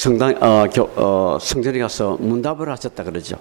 성당 어, 교, 어, 성전에 가서 문답을 하셨다 그러죠.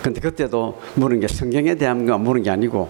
근데 그때도 물은 게 성경에 대한 거 물은 게 아니고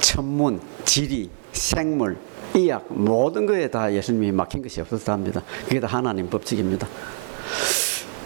천문, 지리, 생물, 의약 모든 거에 다 예수님이 막힌 것이 없었다 합니다. 그게 다 하나님 법칙입니다.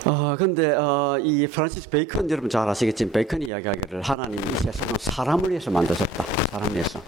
어, 근데 어, 이 프란시스 베이컨 여러분 잘 아시겠지만 베이컨이 이야기하기를 하나님이 이 세상을 사람을 위해서 만드셨다. 사람을 위해서.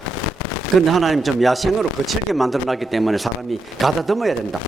근데 하나님 좀 야생으로 거칠게 만들어 놨기 때문에 사람이 가다듬어야 된다.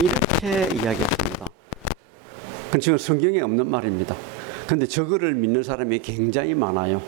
이렇게 이야기했습니다. 근데 지금 성경에 없는 말입니다. 근데 저거를 믿는 사람이 굉장히 많아요.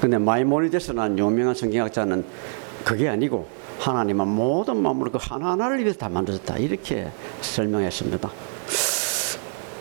근데 마이모니데스라는 유명한 성경학자는 그게 아니고 하나님은 모든 만물을 그 하나하나를 위해서 다 만드셨다. 이렇게 설명했습니다.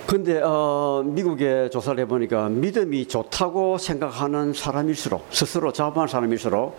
근데 어, 미국에 조사를 해보니까 믿음이 좋다고 생각하는 사람일수록 스스로 자부하는 사람일수록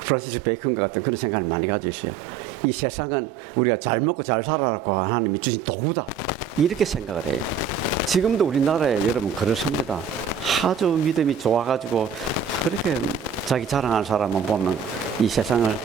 프란시스 베이컨과 같은 그런 생각을 많이 가지고 있어요. 이 세상은 우리가 잘 먹고 잘 살아라고 하나님이 주신 도구다. 이렇게 생각을 해요. 지금도 우리나라에 여러분 그렇습니다. 아주 믿음이 좋아가지고 그렇게 자기 자랑하는 사람만 보면 이 세상을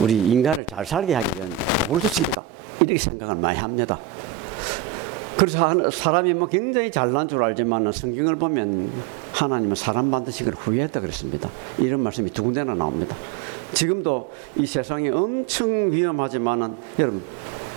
우리 인간을 잘 살게 하기 위한 주십니다. 이렇게 생각을 많이 합니다. 그래서 사람이 뭐 굉장히 잘난 줄 알지만 성경을 보면 하나님은 사람 걸 후회했다 그랬습니다. 이런 말씀이 두 군데나 나옵니다. 지금도 이 세상이 엄청 위험하지만은 여러분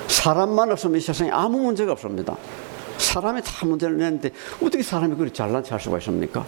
사람만 없으면 이 세상에 아무 문제가 없습니다. 사람이 다 문제를 내는데 어떻게 사람이 그렇게 잘난 체할 수가 있습니까?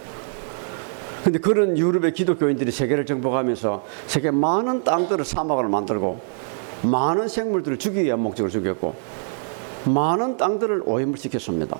근데 그런 유럽의 기독교인들이 세계를 정복하면서 세계 많은 땅들을 사막을 만들고 많은 생물들을 죽이기 위한 목적을 죽였고 많은 땅들을 오염을 시켰습니다.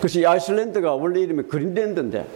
그래서 이 아이슬란드가 원래 이름이 그린랜드인데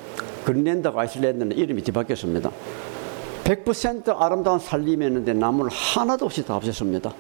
그린랜드가 아이슬란드는 이름이 뒤바뀌었습니다. 100% 아름다운 살림이었는데 나무를 하나도 없이 다 없앴습니다.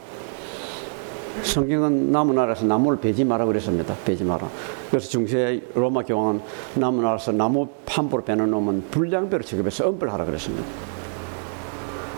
성경은 나무 나라에서 나무를 베지 마라 그랬습니다. 베지 마라. 그래서 중세 로마 교황은 나무 나라에서 나무 함부로 빼놓으면 불량배로 취급해서 엄벌하라 그랬습니다.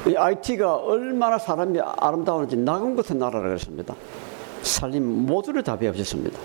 이 IT가 얼마나 사람이 아름다운지 나군 같은 나라라 그랬습니다. 살림 모두를 다 배웠습니다.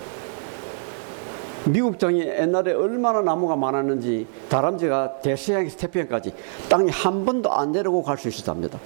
미국 땅이 옛날에 얼마나 나무가 많았는지 다람쥐가 대서양에서 태평양까지 땅이 한 번도 안 내려고 갈 수 있었답니다.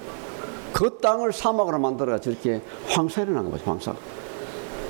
그 땅을 사막으로 만들어 저렇게 황사를 난 거죠, 황사.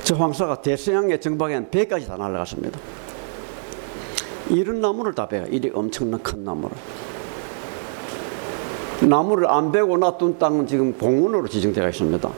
저 황사가 대서양의 정박엔 배까지 다 날아갔습니다. 이런 나무를 다 베가, 이리 엄청난 큰 나무를. 나무를 안 베고 놔둔 땅은 지금 공원으로 지정되어 있습니다.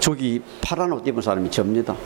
저기 파란 옷 입은 사람이 접니다.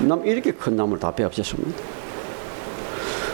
남 이렇게 큰 나무를 다 베었습니다.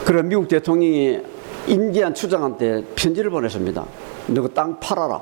그래 미국 대통령이 인디안 추장한테 편지를 보냈습니다. 너그 땅 팔아라.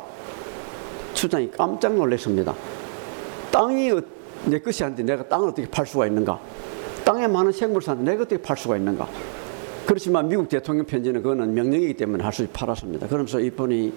추장이 깜짝 놀랐습니다. 땅이 내 것이 아닌데 내가 땅을 어떻게 팔 수가 있는가? 땅에 많은 생물 사는데 내가 어떻게 팔 수가 있는가? 그렇지만 미국 대통령 편지는 그거는 명령이기 때문에 할 수 있게 팔았습니다. 그러면서 이분이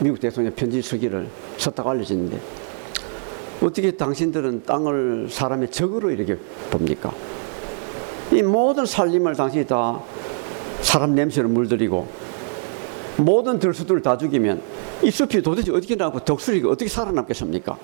미국 대통령 편지 쓰기를 썼다고 알려졌는데 어떻게 당신들은 땅을 사람의 적으로 이렇게 봅니까? 이 모든 살림을 당신이 다 사람 냄새를 물들이고 모든 들수들을 다 죽이면 이 숲이 도대체 어떻게 나고 덕수리가 어떻게 살아남겠습니까?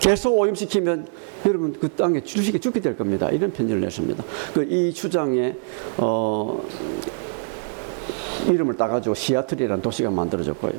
계속 오염시키면 여러분 그 땅에 주식이 죽게 될 겁니다. 이런 편지를 냈습니다. 그 이 주장에 어, 이름을 따가지고 시아틀이라는 도시가 만들어졌고요.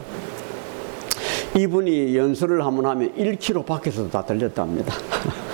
이분이 연설을 한번 하면 1km 밖에서도 다 들렸답니다.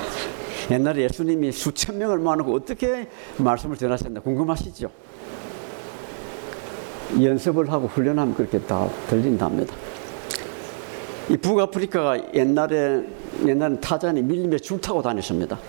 옛날에 예수님이 수천 명을 모아놓고 어떻게 말씀을 전하셨나 궁금하시죠? 연습을 하고 훈련하면 그렇게 다 들린답니다. 이 북아프리카가 옛날에 옛날에 타잔이 밀림에 줄 타고 다녔습니다.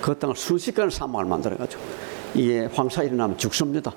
그 땅을 순식간에 사막을 만들어가지고 이게 황사 일어나면 죽습니다.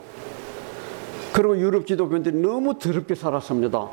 그리고 유럽 기독교인들이 너무 더럽게 살았습니다.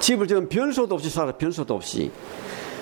집을 지금 변소도 없이 살아 변소도 없이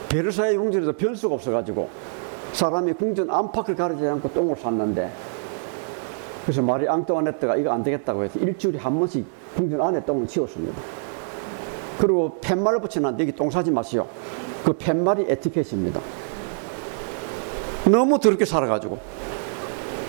베르사유 궁전에도 변수가 없어가지고 사람이 궁전 안팎을 가리지 않고 똥을 쌌는데 그래서 마리 앙뚜아네트가 이거 안 되겠다고 해서 일주일에 한 번씩 궁전 안에 똥을 치웠습니다. 그리고 팻말을 붙여놨는데 여기 똥 싸지 마시오. 그 팻말이 에티켓입니다. 너무 더럽게 살아가지고.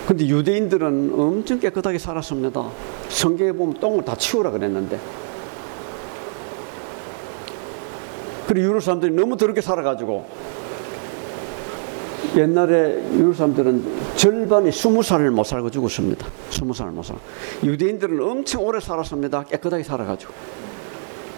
근데 유대인들은 엄청 깨끗하게 살았습니다. 성경에 보면 똥을 다 치우라 그랬는데. 그리고 유럽 사람들이 너무 더럽게 살아가지고 옛날에 유럽 사람들은 절반이 스무 살을 못 살고 죽었습니다. 스무 살을 못 살고. 유대인들은 엄청 오래 살았습니다. 깨끗하게 살아가지고.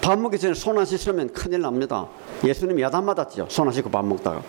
밥 먹기 전에 손 안 씻으면 큰일 납니다. 예수님이 야단 맞았죠. 손 안 씻고 밥 먹다가.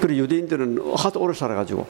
그리고 유대인들은 하도 오래 살아가지고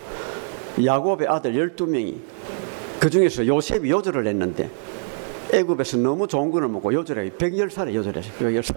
야곱의 아들 12명이 그 중에서 요셉이 요절을 했는데 애굽에서 너무 좋은 거를 먹고 요절해 110살에 요절했어요. 110살에.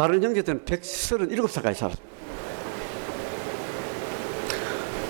다른 형제들은 137살까지 살았어요.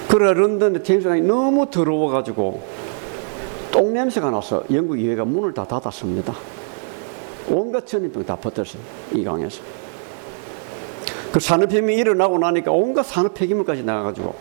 그래 런던의 테임스강이 너무 더러워가지고 똥 냄새가 나서 영국 의회가 문을 다 닫았습니다. 온갖 전염병 다 퍼졌어요. 이 강에서. 그 산업혁명이 일어나고 나니까 온갖 산업 폐기물까지 나가가지고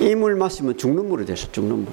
이 물 마시면 죽는 물이 됐어. 죽는 물.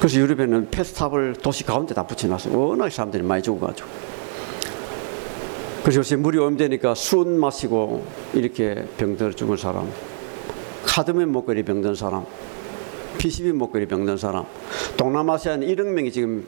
그래서 유럽에는 페스탑을 도시 가운데 다 붙여놨어요. 워낙 사람들이 많이 죽어가지고. 그래서 요새 물이 오염되니까 술 마시고 이렇게 병들 죽은 사람, 카드맨 먹거리 병든 사람, PCB 먹거리 병든 사람, 동남아시아는 1억 명이 지금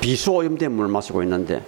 비수 오염된 물을 마시고 있는데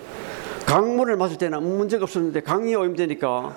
강물을 마실 때는 문제가 없었는데 강이 오염되니까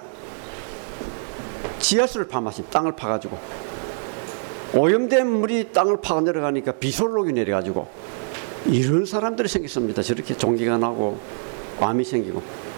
지하수를 파마신 땅을 파가지고 오염된 물이 땅을 파고 내려가니까 비솔록이 내려가지고 이런 사람들이 생겼습니다. 저렇게 종기가 나고 암이 생기고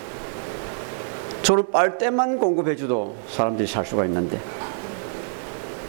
저는 빨대만 공급해줘도 사람들이 살 수가 있는데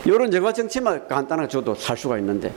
이런 여가 정치만 간단하게 줘도 살 수가 있는데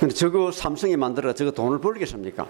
근데 저거 삼성이 만들어 저거 돈을 벌겠습니까?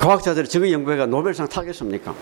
과학자들이 저거 연구해가 노벨상 타겠습니까?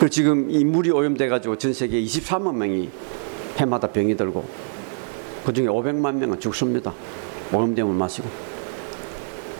그 지금 이 물이 오염돼 가지고 전 세계 23만 명이 해마다 병이 들고 그 중에 500만 명은 죽습니다. 오염된 물 마시고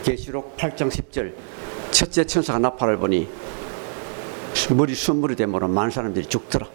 계시록 8장 10절 첫째 천사가 나팔을 보니 물이 순물이 되므로 많은 사람들이 죽더라.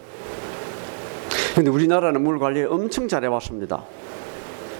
근데 우리나라는 물 관리 엄청 잘해왔습니다.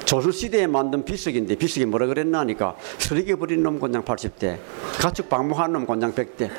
조선시대에 만든 비석인데 비석이 뭐라 그랬나 하니까 쓰레기 버린 놈 곤장 80대 가축 방목한 놈 곤장 100대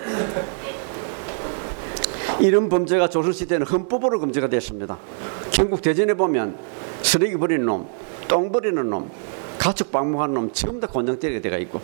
이런 범죄가 조선시대는 헌법으로 금지가 됐습니다. 경국 대전에 보면 쓰레기 버리는 놈, 똥 버리는 놈, 가축 방목한 놈 전부 다 곤장 때리게 돼가 있고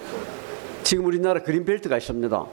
지금 우리나라 그린벨트가 있습니다.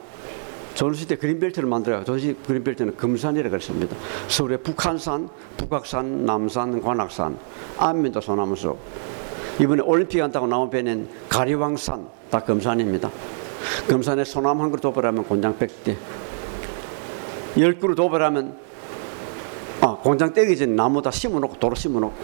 조선시대 그린벨트를 만들어요. 조선시대 그린벨트는 금산이라고 했습니다. 서울의 북한산, 북악산, 남산, 관악산, 안면도 소나무숲. 이번에 올림픽 한다고 나온 배는 가리왕산, 다 금산입니다. 금산에 소나무 한 그루 도배하면 곤장 100대. 열 그루 도배하면 아, 곤장 떼기 전에 나무 다 심어놓고 도로 심어놓고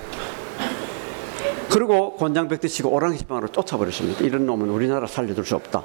그리고 곤장 100대 치고 오랑시 방으로 쫓아버렸습니다. 이런 놈은 우리나라 살려둘 수 없다.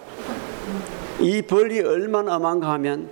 이 벌이 얼마나 엄한가 하면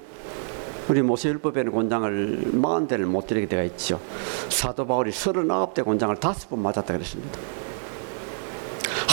우리 모세율법에는 곤장을 40대를 못 들이게 되어 있죠. 사도 바울이 39대 곤장을 다섯 번 맞았다 그랬습니다.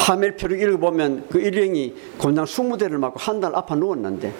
하멜표를 읽어보면 그 일행이 곤장 20대를 맞고 한 달 아파 누웠는데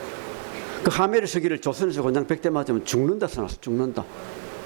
그 하멜의 서기를 조선에서 곤장 100대 맞으면 죽는다 써놨어 죽는다.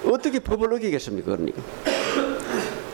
어떻게 법을 어기겠습니까 그러니까.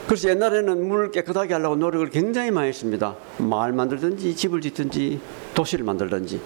그래서 옛날에는 물 깨끗하게 하려고 노력을 굉장히 많이 했습니다. 마을 만들든지 집을 짓든지 도시를 만들든지.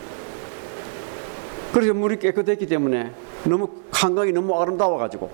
그래서 물이 깨끗했기 때문에 너무 한강이 너무 아름다워가지고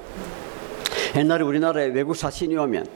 옛날에 우리나라에 외국 사신이 오면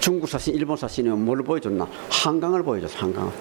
중국 사신, 일본 사신이 오면 뭘 보여줬나? 한강을 보여줬어, 한강을.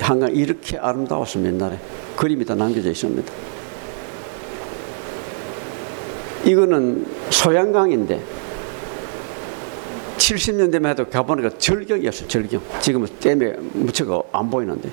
한강 이렇게 아름다웠습니다, 옛날에. 그림이 다 남겨져 있습니다. 이거는 소양강인데 70년대만 해도 가보니까 절경이었어요, 절경. 지금은 댐에 무척 안 보이는데.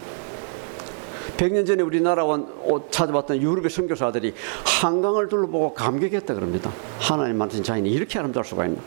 100년 전에 우리나라 온 찾아봤던 유럽의 선교사들이 한강을 둘러보고 감격했다 그럽니다. 하나님 만든 자연이 이렇게 아름다울 수가 있나?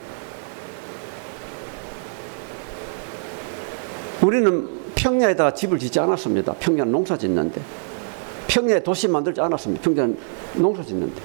우리는 평야에다가 집을 짓지 않았습니다. 평야 농사 짓는데. 평야에 도시 만들지 않았습니다. 평야 농사 짓는데.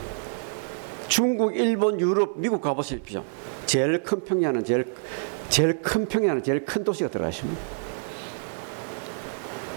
중국, 일본, 유럽, 미국 가보십시오. 제일 큰 평야는 제일 제일 큰 평야는 제일 큰 도시가 들어가 있습니다.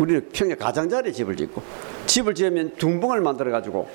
우리는 평야 가장자리 집을 짓고 집을 지으면 둥벙을 만들어 가지고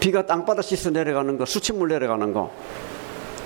비가 땅바닥 씻어 내려가는 거 수돗물 내려가는 거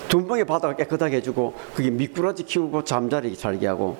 둥벙의 바닥을 깨끗하게 해주고 그게 미꾸라지 키우고 잠자리 살게 하고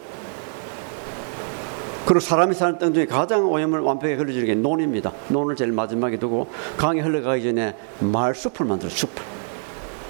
그리고 사람이 사는 땅 중에 가장 오염을 완벽하게 흘려주는 게 논입니다. 논을 제일 마지막에 두고 강이 흘러가기 전에 마을 숲을 만들어 숲을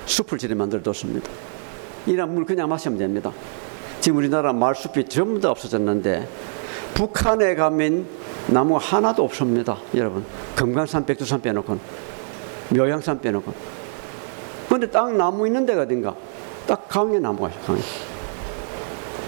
숲을 지리 만들어 뒀습니다. 이런 물 그냥 마시면 됩니다. 지금 우리나라 마을 숲이 전부 다 없어졌는데 북한에 가면 나무 하나도 없습니다. 여러분 금강산 백두산 빼놓고 묘양산 빼놓고 근데 딱 나무 있는 데가 어딘가 딱 강에 나무가 있어요. 강에.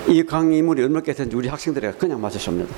이 강물이 얼마나 깨끗한지 우리 학생들이 그냥 마셨습니다.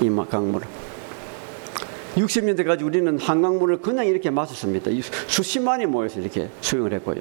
이 마- 강물을. 60년대까지 우리는 한강물을 그냥 이렇게 마셨습니다. 수십만이 모여서 이렇게 수용을 했고요.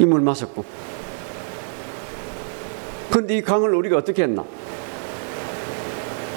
이 물 마셨고. 근데 이 강을 우리가 어떻게 했나?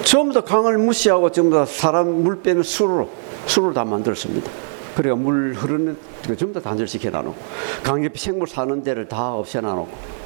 전부 다 강을 무시하고 전부 다 사람 물 빼는 수로 수로 다 만들었습니다. 그래가 물 흐르는 그 전부 다 단절시켜 놔놓고 강 옆에 생물 사는 데를 다 없애 놔놓고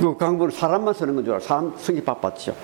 그 강물은 사람만 쓰는 건 줄 알아. 사람 쓰기 바빴죠.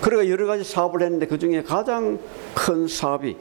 그래가 여러 가지 사업을 했는데 그 중에 가장 큰 사업이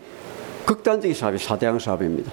극단적인 사업이 사대강 사업입니다.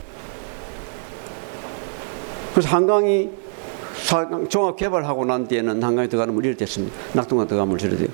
그래서 한강이 종합 개발하고 난 뒤에는 한강에 들어가는 물이 이렇게 됐습니다. 낙동강 들어가는 물 저래 돼요.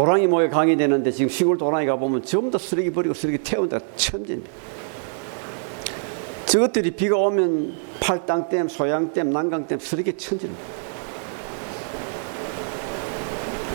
도랑이 모여 강이 되는데 지금 시골 도랑이 가보면 전부 다 쓰레기 버리고 쓰레기 태운다 천지입니다. 저것들이 비가 오면 팔당댐, 소양댐, 난강댐 쓰레기 천지입니다.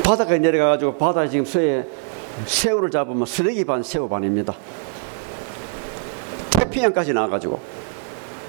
바닷가에 내려가가지고 바다에 지금 서해 새우를 잡으면 쓰레기 반 새우 반입니다. 태평양까지 나와가지고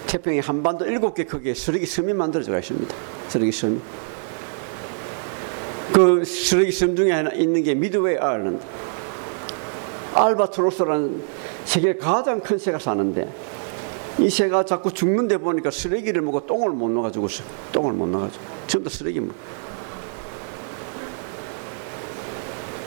태평양 한반도 일곱 개 크기의 쓰레기 섬이 만들어져 있습니다. 쓰레기 섬이. 그 쓰레기 섬 중에 하나 있는 게 미드웨이 아일랜드. 알바트로스라는 세계 가장 큰 새가 사는데 이 새가 자꾸 죽는데 보니까 쓰레기를 먹고 똥을 못 넣어 죽었어. 똥을 못 넣어가지고 전부 다 쓰레기 먹.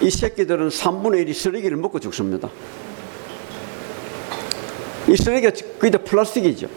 이 새끼들은 3분의 1이 쓰레기를 먹고 죽습니다. 이 쓰레기가 다 플라스틱이죠.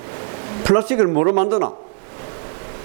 플라스틱을 뭐로 만드나?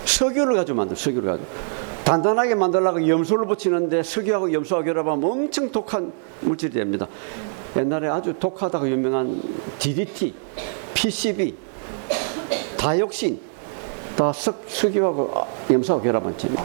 석유를 가지고 만들, 석유를 가지고. 단단하게 만들려고 염소를 붙이는데 석유하고 염소하고 결합하면 엄청 독한 물질이 됩니다. 옛날에 아주 독하다고 유명한 DDT, PCB, 다이옥신, 다 석, 석유하고 아, 염소하고 결합한 점.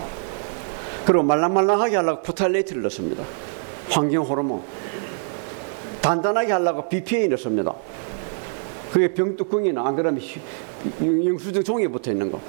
그리고 말랑말랑하게 하려고 phthalate를 넣습니다. 환경 호르몬. 단단하게 하려고 BPA 넣습니다. 그게 병뚜껑이나 안 그러면 휘- 영수증 종이에 붙어 있는 거.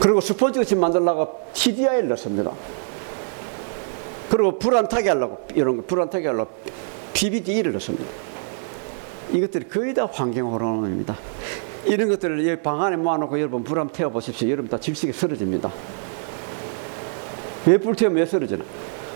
그리고 스펀지 같이 만들려고 TDI를 넣습니다. 그리고 불안 타게 하려고 이런 거 불안 타게 하려고 PBD를 넣습니다. 이것들이 거의 다 환경 호르몬입니다. 이런 것들을 방 안에 모아놓고 여러분 불 한번 태워 보십시오. 여러분 다 질식이 쓰러집니다. 왜 불 태우면 왜 쓰러지나?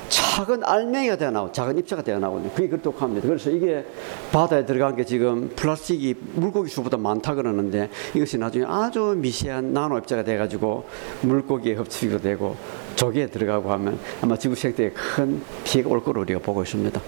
작은 알맹이가 되어 나오고 작은 입자가 되어 나오거든요. 그게 그렇게 독합니다. 그래서 이게 바다에 들어간 게 지금 플라스틱이 물고기 수보다 많다 그러는데 이것이 나중에 아주 미세한 나노 입자가 돼 가지고 물고기에 흡수가 되고 조개에 들어가고 하면 아마 지구 생태에 큰 피해가 올 거로 우리가 보고 있습니다.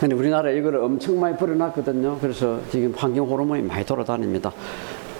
근데 우리나라에 이거를 엄청 많이 버려놨거든요. 그래서 지금 환경 호르몬이 많이 돌아다닙니다.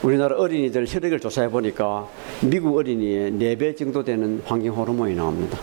우리나라 어린이들 혈액을 조사해 보니까 미국 어린이의 4배 정도 되는 환경 호르몬이 나옵니다.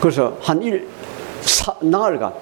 그래서 한 일, 사, 나흘간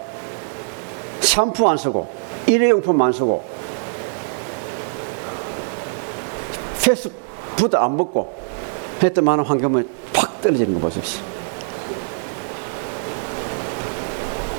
샴푸 안 쓰고 일회용품 안 쓰고 패스푸드 안 먹고 했더만 환경은 확 떨어지는 거 보십시오.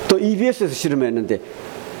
또 EBS에서 실험했는데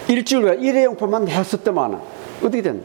일주일간 일회용품만 했었더만 어떻게 됐나?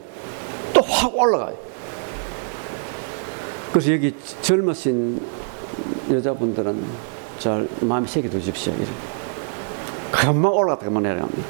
또 확 올라가요. 그래서 여기 젊으신 여자분들은 잘 마음에 새겨 두십시오. 이렇게. 금방 올라갔다 금방 내려갑니다.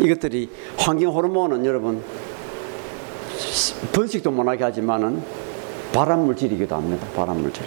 이것들이 환경 호르몬은 여러분 번식도 못하게 하지만은 발암 물질이기도 합니다. 발암 물질.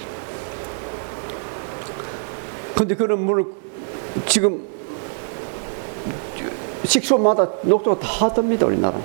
근데 그런 물을 지금 식소마다 녹조가 다 듭니다 우리나라.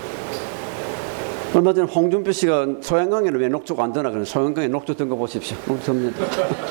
얼마 전에 홍준표 씨가 소양강에는 왜 녹조가 안 드나 그런 소양강에 녹조 든 거 보십시오. 녹조 듭니다.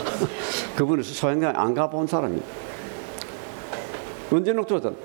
그분은 소양강 안 가본 사람이에요. 언제 녹조든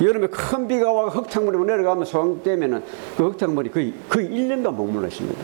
여름에 큰 비가 와서 흙탕물이 내려가면 소양되면은 그 흙탕물이 거의 거의 1년간 머물러 있습니다.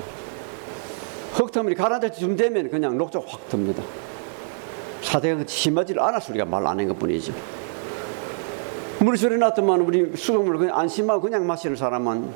흙탕물이 가라앉을 쯤 되면 그냥 녹조가 확 듭니다. 사대가 심하지를 않아서 우리가 말 안 한 것 뿐이죠. 물이 저리 놨더만 우리 수돗물 그냥 안심하고 그냥 마시는 사람은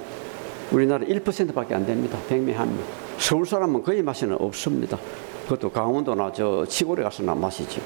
우리나라 1%밖에 안 됩니다. 100명 한 명. 서울 사람은 거의 마시는 없습니다. 그것도 강원도나 저 시골에 가서나 마시죠.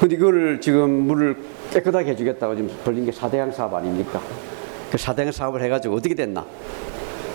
근데 이거를 지금 물을 깨끗하게 해주겠다고 지금 벌린 게 사대강 사업 아닙니까? 그 사대강 사업을 해가지고 어떻게 됐나?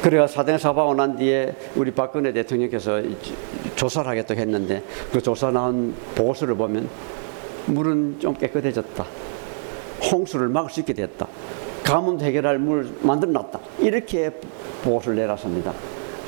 그래가 사대강 사업하고 난 뒤에 우리 박근혜 대통령께서 이 조사를 하겠다고 했는데 그 조사 나온 보고서를 보면 물은 좀 깨끗해졌다. 홍수를 막을 수 있게 됐다. 가뭄 해결할 물 만들어 놨다. 이렇게 보고서를 내놨습니다.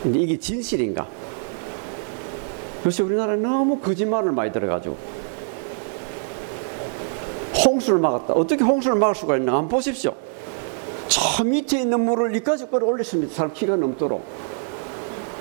근데 이게 진실인가? 요새 우리나라에 너무 거짓말을 많이 들어가지고 홍수를 막았다. 어떻게 홍수를 막을 수가 있나? 한번 보십시오. 저 밑에 있는 물을 이까지 끌어올렸습니다. 사람 키가 넘도록.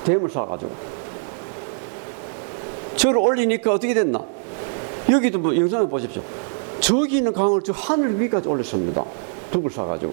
댐을 쏴가지고. 저를 올리니까 어떻게 됐나? 여기도 뭐 영상을 보십시오. 저기 있는 강을 저 하늘 위까지 올렸습니다. 둑을 쏴가지고.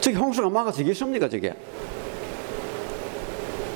저기 홍수가 막아지겠습니까, 저게?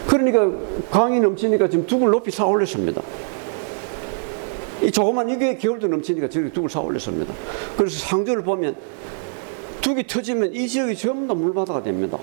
그러니까 강이 넘치니까 지금 둑을 높이 쌓아 올렸습니다. 이 조그만 이게 겨울도 넘치니까 저기 둑을 쌓아 올렸습니다. 그래서 상조를 보면 둑이 터지면 이 지역이 전부 다 물바다가 됩니다.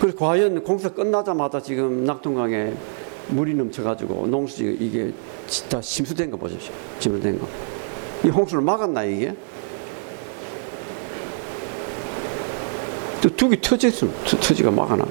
그래서 과연 공사 끝나자마자 지금 낙동강에 물이 넘쳐가지고 농수지 이게 진짜 심수된 거 보십시오. 심수된 거. 이 홍수를 막았나 이게? 또 둑이 터졌으면 터- 터지가 막아나.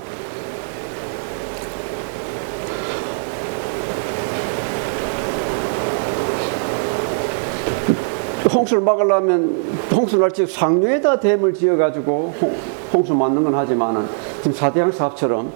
홍수를 막으려면 홍수 날지 상류에다 댐을 지어가지고 홍- 홍수 막는 건 하지만은 지금 사대양 사업처럼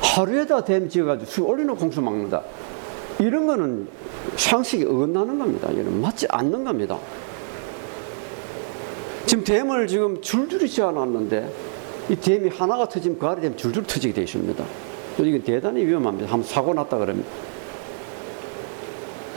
하루에다 댐 지어가지고 수 올려놓고 홍수 막는다. 이런 거는 상식이 어긋나는 겁니다. 이런 맞지 않는 겁니다. 지금 댐을 지금 줄줄이 지어놨는데 이 댐이 하나가 터지면 그 아래 댐 줄줄 터지게 되어 있습니다. 이건 대단히 위험합니다. 한번 사고 났다 그러면.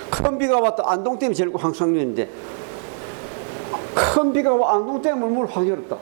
큰 비가 왔다 안동댐이 제일 황상류인데 큰 비가 와 안동댐을 물확 열었다.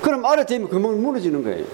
그럼 아래 댐이 금방 무너지는 거예요.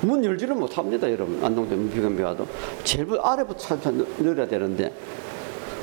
문 열지를 못합니다, 여러분. 안동댐 비가 와도 제일 아래부터 살살 열어야 되는데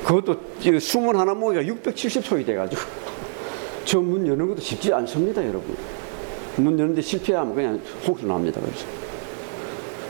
그것도 수문 하나 모기가 670초이 돼가지고 저 문 여는 것도 쉽지 않습니다, 여러분. 문 여는데 실패하면 그냥 홍수 납니다. 그래서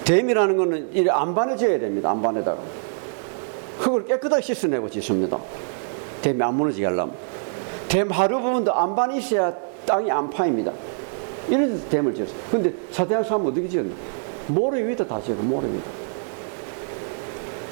댐이라는 거는 이 안반에 지어야 됩니다. 안반에다가. 흙을 깨끗하게 씻어내고 짓습니다. 댐이 안 무너지게 하려면. 댐 하루 부분도 안반이 있어야 땅이 안 파입니다. 이런 댐을 지었어요. 근데 사대양 사람 어떻게 지었나? 모래 위에다 다 지어요, 모래 위에다.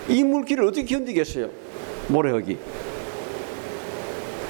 이 물기를 어떻게 견디겠어요? 모래흙이.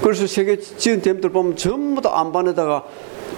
그래서 세계 지은 댐들 보면 전부 다 안반에다가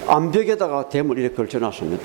암벽에다가 댐을 이렇게 걸쳐놨습니다.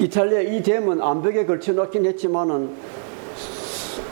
이탈리아 이 댐은 암벽에 걸쳐놨긴 했지만은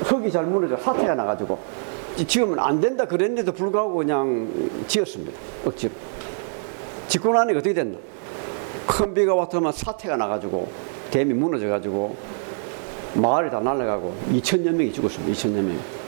흙이 잘 무너져 사태가 나가지고 지금은 안 된다 그랬는데도 불구하고 그냥 지었습니다. 억지로. 짓고 나니까 어떻게 됐나? 큰 비가 왔더만 사태가 나가지고 댐이 무너져가지고 마을이 다 날아가고 2천여 명이 죽었습니다. 2천여 명.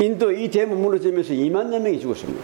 인도 이 댐은 무너지면서 2만여 명이 죽었습니다.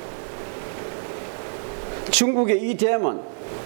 중국의 이 댐은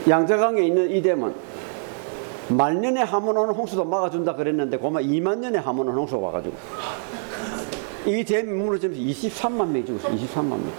양자강에 있는 이 댐은 말년에 한번 오는 홍수도 막아준다 그랬는데 고마 2만 년에 한번 오는 홍수가 와가지고 이 댐이 무너지면서 23만 명이 죽었어요. 23만 명.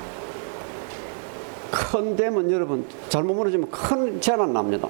큰 댐은 여러분 잘못 무너지면 큰 재난 납니다.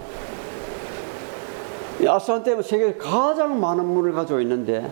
이 아스완 댐은 세계 가장 많은 물을 가지고 있는데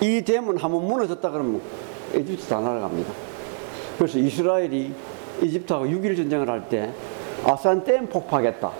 이 댐은 한번 무너졌다 그러면 이집트 다 날아갑니다. 그래서 이스라엘이 이집트하고 6.1 전쟁을 할 때 아스완 댐 폭파하겠다.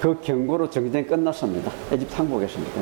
그 경고로 정전이 끝났습니다. 이집트 항복했습니다.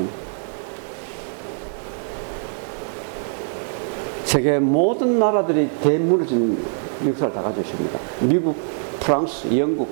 세계 모든 나라들이 대무너진 역사를 다 가지고 있습니다. 미국, 프랑스, 영국,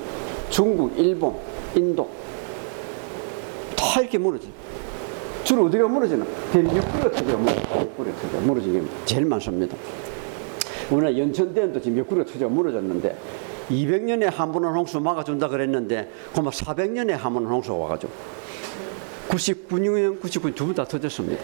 중국, 일본, 인도 다 이렇게 무너져. 주로 어디가 무너지나? 대륙구리가 터져 무너져. 옆구리가 터져 무너지는 게 제일 많습니다. 우리나라 연천댐도 지금 옆구리가 터져 무너졌는데 200년에 한 번은 홍수 막아준다 그랬는데 그만 400년에 한 번은 홍수가 와가지고 99년, 99년 두 번 다 터졌습니다.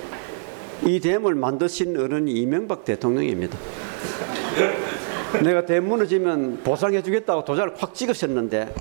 이 댐을 만드신 어른이 이명박 대통령입니다. 내가 댐 무너지면 보상해 주겠다고 도장을 확 찍으셨는데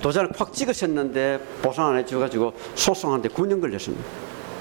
도장을 확 찍으셨는데 보상 안 해줘가지고 소송하는데 9년 걸렸습니다.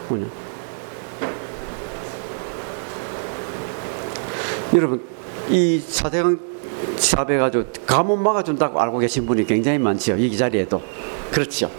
9년. 여러분 이 사대강 사배 가지고 가뭄 막아준다고 알고 계신 분이 굉장히 많지요. 이 자리에도 그렇죠.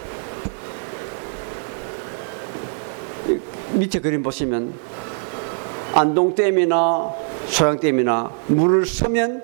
이 밑에 그림 보시면 안동댐이나 소양댐이나 물을 서면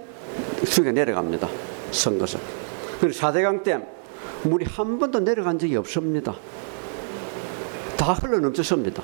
수위가 내려갑니다. 선 것을. 그리고 사대강댐 물이 한 번도 내려간 적이 없습니다. 다 흘러 넘쳤습니다.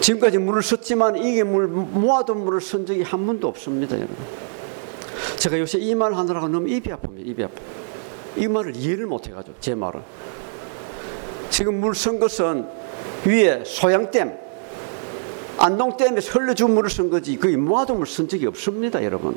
지금까지 물을 썼지만 이게 물 모아둔 물을 쓴 적이 한 번도 없습니다, 여러분. 제가 요새 이 말 하느라고 너무 입이 아픕니다. 입이 아파. 이 말을 이해를 못 해가지고 제 말을. 지금 물 쓴 것은 위에 소양댐, 안동댐에서 흘러준 물을 쓴 거지 거의 모아둔 물쓴 적이 없습니다, 여러분.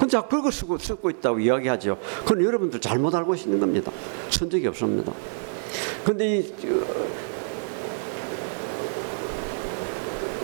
혼자 그거 쓰고 쓰고 있다고 이야기하죠. 그건 여러분들 잘못 알고 있는 겁니다. 쓴 적이 없습니다. 근데 이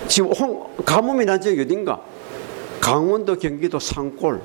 지금 홍, 가뭄이 난 지역이 어딘가? 강원도, 경기도 산골,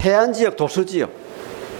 해안 지역, 도서 지역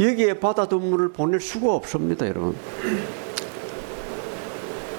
여기에 바다도 물을 보낼 수가 없습니다, 여러분.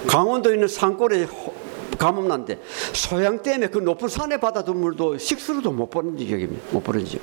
강원도 있는 산골에 호- 가뭄 난데 소양 때문에 그 높은 산에 바다도 물도 식수로도 못 보는 지역입니다. 못 보는 지역.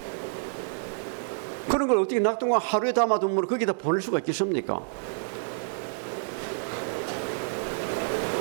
그런 걸 어떻게 낙동강 하루에 담아둔 물을 거기다 보낼 수가 있겠습니까?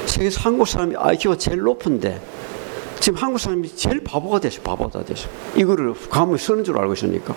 세계 한국 사람이 IQ가 제일 높은데 지금 한국 사람이 제일 바보가 됐어 바보가 됐어 이거를 가뭄이 쓰는 줄 알고 있으니까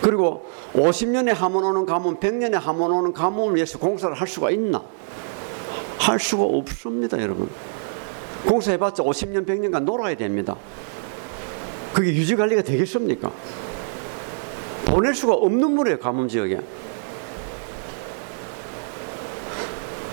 그리고 50년에 한 번 오는 가뭄 100년에 한 번 오는 가뭄을 위해서 공사를 할 수가 있나 할 수가 없습니다 여러분. 공사해봤자 50년 100년간 놀아야 됩니다. 그게 유지 관리가 되겠습니까? 보낼 수가 없는 물이에요 가뭄 지역에.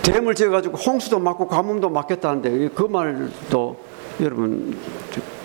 댐을 지어가지고 홍수도 막고 가뭄도 막겠다는데 그 말도 여러분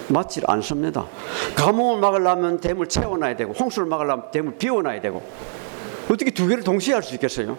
맞지 않습니다. 가뭄을 막으려면 댐을 채워놔야 되고 홍수를 막으려면 댐을 비워놔야 되고. 어떻게 두 개를 동시에 할 수 있겠어요?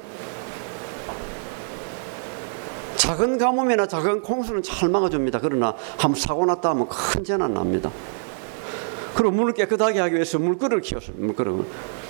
작은 가뭄이나 작은 홍수는 잘 막아줍니다. 그러나 한번 사고 났다 하면 큰 재난 납니다. 그리고 물을 깨끗하게 하기 위해서 물그릇을 키웠어요. 물그릇을.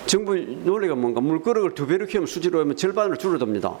정부 논리가 뭔가 물그릇을 두 배로 키우면 수지로 하면 절반으로 줄어듭니다.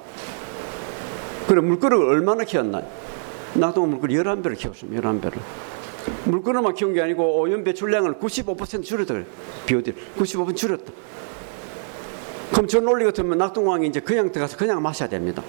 그래 물그릇을 얼마나 키웠나요? 낙동은 물그릇 11배를 키웠습니다. 11배를. 물그릇만 키운 게 아니고 오염 배출량을 95% 줄였다. 비오딜 95% 줄였다. 그럼 저 논리 같으면 낙동강이 이제 그냥 들어가서 그냥 마셔야 됩니다.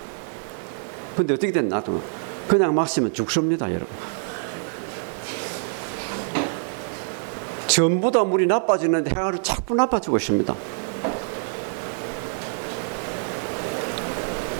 근데 어떻게 된 낙동강? 그냥 마시면 죽습니다, 여러분. 전부 다 물이 나빠지는데 해가지고 자꾸 나빠지고 있습니다.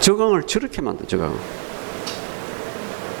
저강을 저렇게 만든 저강.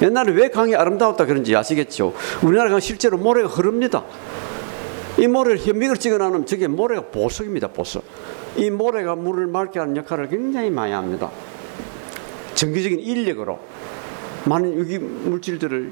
옛날에 왜 강이 아름다웠다 그런지 아시겠죠? 우리나라 강 실제로 모래가 흐릅니다. 이 모래를 현미를 찍어 나누면 저게 모래가 보석입니다, 보석. 이 모래가 물을 맑게 하는 역할을 굉장히 많이 합니다. 정기적인 인력으로 많은 유기 물질들을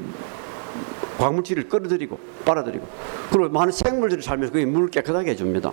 광물질을 끌어들이고 빨아들이고 그리고 많은 생물들이 살면서 그게 물을 깨끗하게 해줍니다.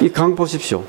이 강 보십시오.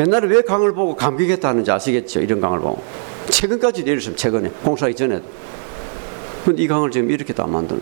옛날에 왜 강을 보고 감격했다는지 아시겠죠? 이런 강을 보고. 최근까지 내렸으면 최근에 공사하기 전에도. 근데 이 강을 지금 이렇게 다 만드는.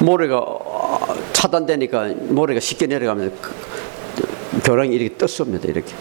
모래가 어, 차단되니까 모래가 쉽게 내려가면 그- 그 교량이 이렇게 떴습니다. 이렇게.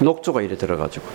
녹조가 이래 들어가지고.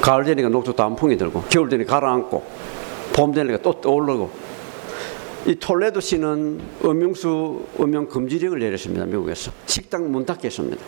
가을 되니까 녹조 단풍이 들고 겨울 되니까 가라앉고 봄 되니까 또 떠오르고 이 톨레도 시는 음용수 음용 금지령을 내렸습니다 미국에서 식당 문 닫겠습니다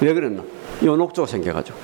왜 그랬나 이 녹조가 생겨가지고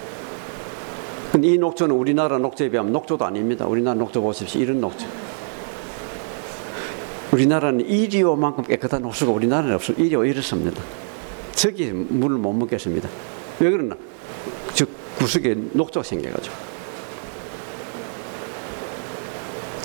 근데 이 녹조는 우리나라 녹조에 비하면 녹조도 아닙니다. 우리나라 녹조 보십시오. 이런 녹조 우리나라는 이리오만큼 깨끗한 녹수가 우리나라는 없습니다 이리오 이렇습니다. 저기 물을 못 먹겠습니다. 왜 그러나? 저 구석에 녹조가 생겨가지고.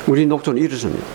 우리 녹조는 이렇습니다.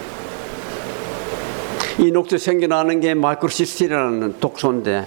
이 녹조 생겨나는 게 microcystin이라는 독소인데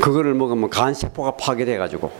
그거를 먹으면 간세포가 파괴돼 가지고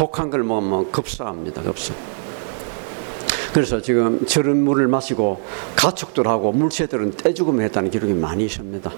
독한 걸 먹으면 급사합니다. 급사. 그래서 지금 저런 물을 마시고 가축들하고 물새들은 떼죽음을 했다는 기록이 많이 있습니다.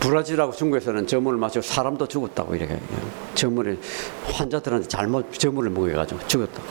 브라질하고 중국에서는 저 물을 마시고 사람도 죽었다고 이렇게 얘기해요. 저 물을 환자들한테 잘못 저 물을 먹여가지고 죽었다.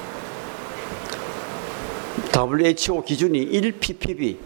WHO 기준이 1ppb,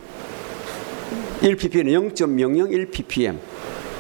1ppb는 0.001 ppm,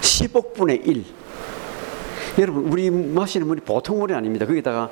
10억 분의 1. 여러분 우리 마시는 물이 보통 물이 아닙니다. 거기다가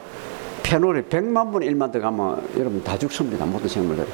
페놀이 100만 분의 1만 들어가면 여러분 다 죽습니다. 모든 생물들.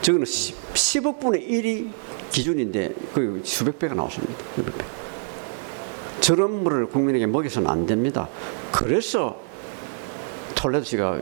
저거는 10, 10억분의 1이 기준인데 그 수백 배가 나왔습니다. 수백 배. 저런 물을 국민에게 먹여서는 안 됩니다. 그래서 톨레도시가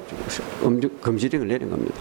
음주, 금지령을 내린 겁니다.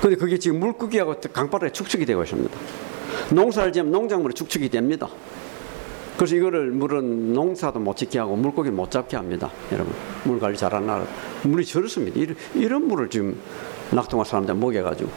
근데 그게 지금 물고기하고 강바닥에 축축이 되고 있습니다. 농사를 지으면 농작물이 축축이 됩니다. 그래서 이거를 물은 농사도 못 짓게 하고 물고기 못 잡게 합니다. 여러분 물 관리 잘하는 나라 물이 저렇습니다. 이런, 이런 물을 지금 낙동강 사람들 먹여가지고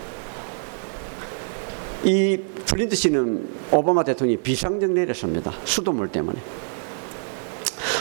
이 플린트 시는 오바마 대통령이 비상령 내렸습니다. 수돗물 때문에.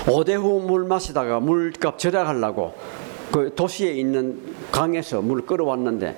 오대호 물 마시다가 물값 절약하려고 그 도시에 있는 강에서 물을 끌어왔는데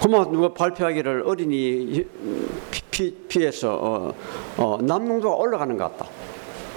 그만 누가 발표하기를 어린이 피, 피, 피에서 어, 어, 납농도가 올라가는 것 같다.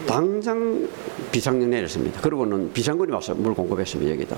당장 비상령 내렸습니다. 그러고는 비상군이 와서 물 공급했습니다. 여기다.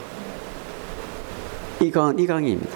이 강은 이 강입니다.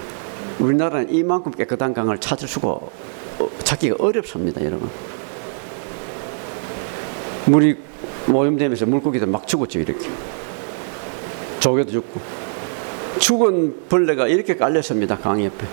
우리나라는 이만큼 깨끗한 강을 찾을 수가 어, 찾기가 어렵습니다, 여러분. 물이 오염되면서 물고기들 막 죽었죠, 이렇게. 조개도 죽고. 죽은 벌레가 이렇게 깔렸습니다, 강 옆에.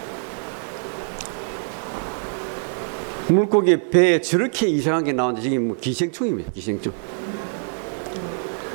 물고기 배에 저렇게 이상한 게 나오는데 이게 뭐 기생충입니다, 기생충.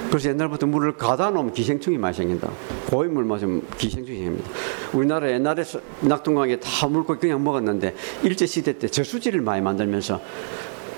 그래서 옛날부터 물을 가다 놓으면 기생충이 많이 생긴다. 고인물 마시면 기생충이 생깁니다. 우리나라 옛날에 서- 낙동강에 다 물고기 그냥 먹었는데 일제시대 때 저수지를 많이 만들면서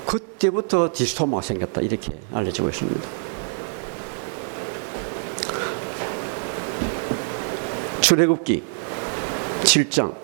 그때부터 디스토마가 생겼다. 이렇게 알려지고 있습니다. 출애굽기 7장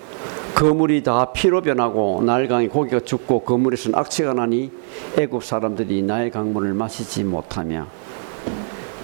거물이 다 피로 변하고 날강이 고기가 죽고 거물에서는 악취가 나니 애굽 사람들이 나의 강물을 마시지 못하며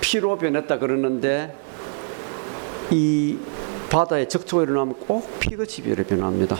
피로 변했다 그러는데 이 바다에 적초가 일어나면 꼭 피같이 변합니다.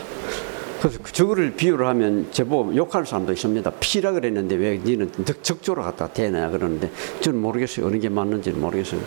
그래서 저거를 비유를 하면 제법 욕하는 사람도 있습니다. 피라 그랬는데 왜 니는 적- 적조로 갖다 대냐 그러는데 저는 모르겠어요. 어느 게 맞는지는 모르겠어요.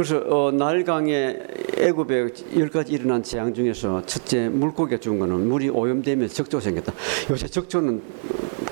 그래서 어, 나일강에 애굽에 열 가지 일어난 재앙 중에서 첫째 물고기가 죽은 거는 물이 오염되면서 적조가 생겼다. 요새 적조는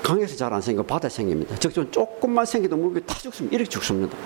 강에서 잘 안 생기고 바다에 생깁니다. 적조는 조금만 생겨도 물고기 다 죽습니다. 이렇게 죽습니다.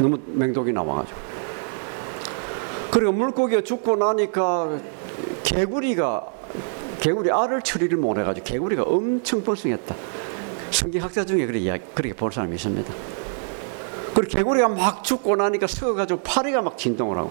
너무 맹독이 나와가지고. 그리고 물고기가 죽고 나니까 개구리가 개구리 알을 처리를 못 해가지고 개구리가 엄청 번성했다. 성경학자 중에 그렇게 이야기, 그렇게 본 사람이 있습니다. 그리고 개구리가 막 죽고 나니까 썩어가지고 파리가 막 진동을 하고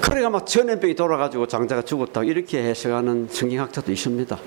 그래가 막 전염병이 돌아가지고 장자가 죽었다 이렇게 해석하는 성경학자도 있습니다.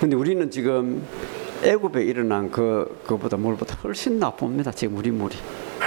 근데 우리는 지금 애굽에 일어난 그 그보다 물보다 훨씬 나쁩니다. 지금 우리 물이.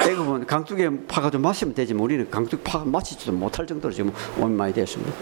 애굽은 강둑에 파가지고 마시면 되지만 우리는 강둑 파 마시지도 못할 정도로 지금 오염 많이 됐습니다.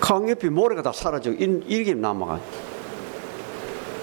강 옆에 모래가 다 사라지고 이- 이렇게 남아가.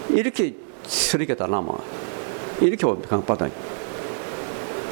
이렇게 쓰레기가 다 남아. 이렇게 옵니다. 강바닥에.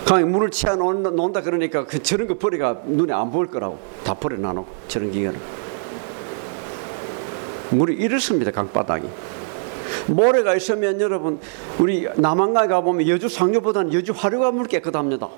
강에 물을 치아 놓는다, 그러니까 그 저런 거 버리가 눈에 안 보일 거라고 다 버려 놔놓고 저런 기계를. 물이 이렇습니다. 강바닥이. 모래가 있으면 여러분 우리 남한가에 가보면 여주 상류보다는 여주 화류가 물 깨끗합니다.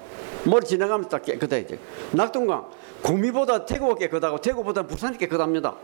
모래 지나가면서 다 깨끗해 이제. 낙동강 구미보다 대구가 깨끗하고 대구보다 부산이 깨끗합니다.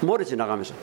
모래 지나가면서.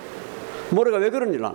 모래가 왜 그러니라?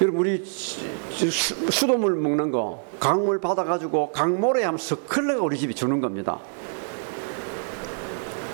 여러분 우리 수돗물 먹는 거 강물 받아가지고 강모래 하면 서클레가 우리 집에 주는 겁니다.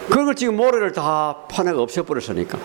그걸 지금 모래를 다 파내가 없애버렸으니까.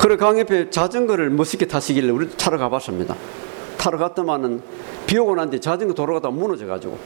그래 강 옆에 자전거를 멋있게 타시길래 우리 타러 가봤습니다. 타러 갔더만은 비 오고 난 뒤에 자전거 돌아가다 무너져 가지고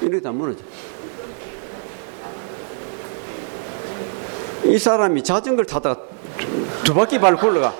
이렇게 다 무너져. 이 사람이 자전거를 타다가 두- 두 바퀴 발 굴러가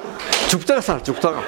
죽다가 살 죽다가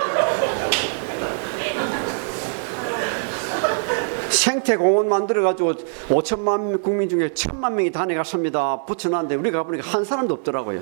생태공원 만들어가지고 5천만 국민 중에 천만 명이 다녀갔습니다. 붙여놨는데 우리가 가보니까 한 사람도 없더라고요.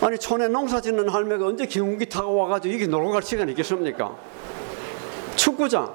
아니 촌에 농사 짓는 할매가 언제 경운기 타고 와가지고 이게 놀러 갈 시간이 있겠습니까? 축구장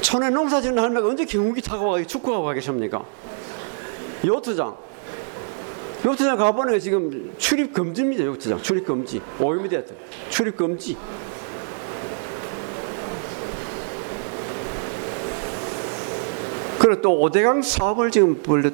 촌에 농사 짓는 할매가 언제 경운기 타고 와가지고 축구하고 가겠습니까? 요트장 요트장 가보니까 지금 출입 금지입니다. 요트장 출입 금지 오염이 됐다. 출입 금지. 그리고 또 오대강 사업을 지금 벌려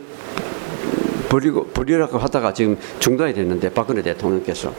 버리고 버리라고 하다가 지금 중단이 됐는데 박근혜 대통령께서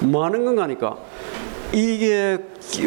뭐 하는 건가니까 이게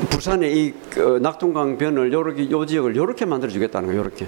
부산의 이 어, 낙동강 변을 요렇게 요 지역을 요렇게 만들어 주겠다는 거예요. 요렇게.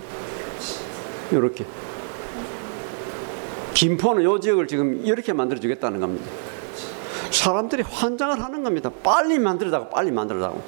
요렇게. 김포는 요 지역을 지금 이렇게 만들어 주겠다는 겁니다. 사람들이 환장을 하는 겁니다. 빨리 만들다고 빨리 만들다고.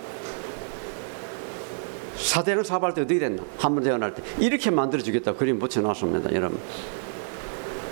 사대강 사업할 때 어떻게 됐나? 한번 대원할 때 이렇게 만들어 주겠다 그림 붙여놨습니다, 여러분.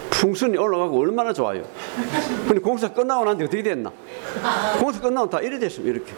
풍선이 올라가고 얼마나 좋아요. 근데 공사 끝나고 난뒤 어떻게 됐나? 공사 끝나고 다 이래 됐습니다, 이렇게.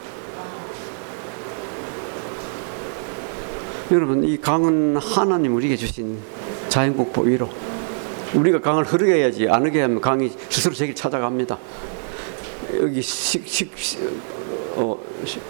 여러분, 이 강은 하나님 우리에게 주신 자연국보 위로. 우리가 강을 흐르게 해야지 안 흐르게 하면 강이 스스로 제길 찾아갑니다. 여기 식, 식, 식 어,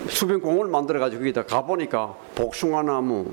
수변 공원을 만들어 가지고 여기다 가 보니까 복숭아나무,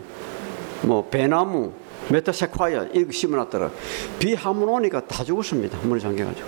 뭐 배나무, 메타세콰이아 이거 심어놨더라. 비 한 번 오니까 다 죽었습니다. 물에 잠겨가지고.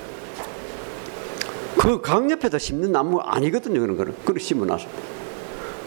그 강 옆에다 심는 나무 아니거든요. 그런 거는. 그걸 심어놔서.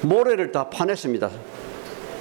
모래를 다 파냈습니다.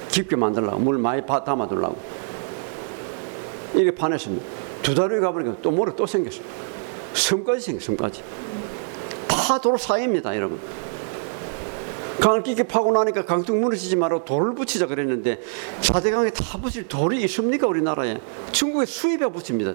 깊게 만들려고. 물 많이 파- 담아두려고. 이렇게 파냈습니다. 두 달 후에 가보니까 또 모래 또 생겼어요. 섬까지 생겼어요. 섬까지. 다 도로 사이입니다. 여러분. 강을 깊게 파고 나니까 강둑 무너지지 말고 돌을 붙이자 그랬는데 사대강에 다 붙일 돌이 있습니까 우리나라에 중국에 수입에 붙입니다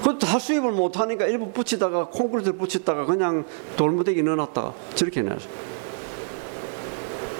그것도 다 수입을 못하니까 일부 붙이다가 콘크리트 붙였다가 그냥 돌무대기 넣어놨다가 저렇게 해놨어요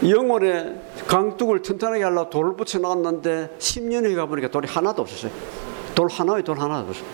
영월에 강둑을 튼튼하게 하려고 돌을 붙여놨는데 10년 후에 가보니까 돌이 하나도 없었어요 돌 하나에 돌 하나도 없어요.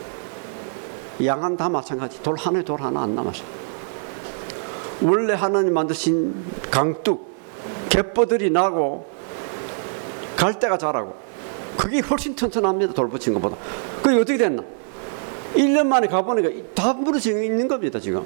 양안 다 마찬가지. 돌 하나에 돌 하나 안 남았어요 원래 하나님 만드신 강둑 갯벌들이 나고 갈대가 자라고. 그게 훨씬 튼튼합니다 돌 붙인 것보다. 그게 어떻게 됐나? 1년 만에 가보니까 다 무너져 있는 겁니다 지금.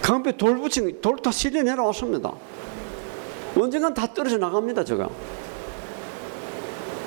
강변 돌 붙인 돌 다 실려 내려왔습니다. 언젠간 다 떨어져 나갑니다 제가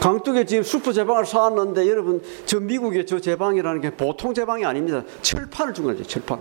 강둑에 지금 수프 제방을 쌓았는데 여러분 저 미국의 저 제방이라는 게 보통 제방이 아닙니다 철판을 준 거죠 철판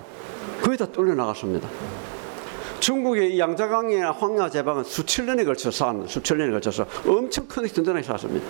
거의 다 뚫려 나갔습니다. 중국의 이 양자강이나 황야 제방은 수천 년에 걸쳐 쌓은 수천 년에 걸쳐서 엄청 크게 든든하게 쌓았습니다.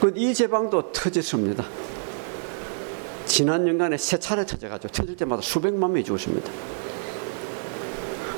그이 제방도 터졌습니다. 지난 연간에 세 차례 터져가지고 터질 때마다 수백만 명이 죽었습니다.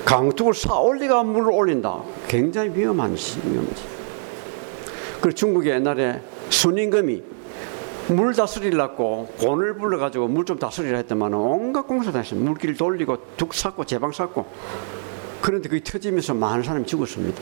강둑을 쌓아 올리가 물을 올린다. 굉장히 위험한 시- 위험하지. 그 중국의 옛날에 순임금이 물 다스리려고 곤을 불러가지고 물 좀 다스리라 했더만 온갖 공사 다 했어요. 물길 돌리고 둑 쌓고 제방 쌓고 그런데 그게 터지면서 많은 사람이 죽었습니다.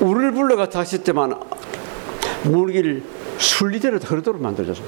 우를 불러가 다시 때만 물길 순리대로 흐르도록 만들어져서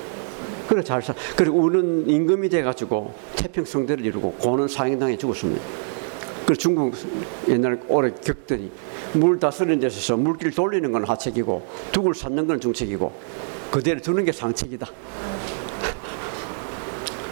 그래 잘 사. 그래 우는 임금이 돼가지고 태평성대를 이루고 고는 사형당해 죽었습니다. 그 중국 옛날 오래 격들이 물 다스리는 데서 물길 돌리는 건 하책이고 둑을 쌓는 건 중책이고 그대로 두는 게 상책이다.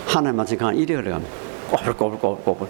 하나님만 생각하면 이래 흘러갑니다. 꼬불꼬불꼬불꼬불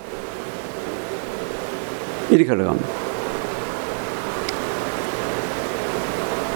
이렇게 흘러갑니다.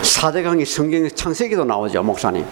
사대강이 성경에 창세기도 나오죠 목사님.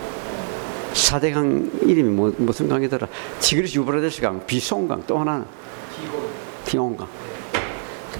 사대강 이름이 뭐, 무슨 강이더라? 지그리스 유브라데스 강, 비송강 또 하나는 기온강.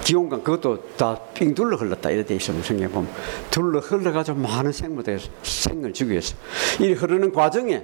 기온강 그것도 다삥 둘러 흘렀다. 이래 돼 있어요 성경에 보면. 둘러 흘러가지고 많은 생물들이 생을 주기 위해서. 이 흐르는 과정에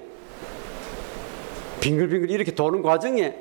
빙글빙글 이렇게 도는 과정에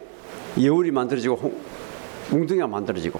여울이 만들어지고 홍- 웅덩이가 만들어지고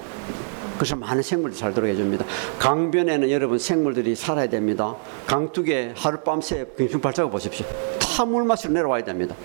그래서 많은 생물들이 잘 들어게 해줍니다. 강변에는 여러분 생물들이 살아야 됩니다. 강둑에 하룻밤새 금sun 발자국 보십시오. 다 물 마시러 내려와야 됩니다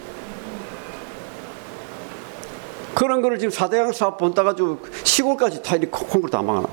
그런 거를 지금 사대강 사업 본따 가지고 시골까지 다 이렇게 콩콩으로 다 막아놔.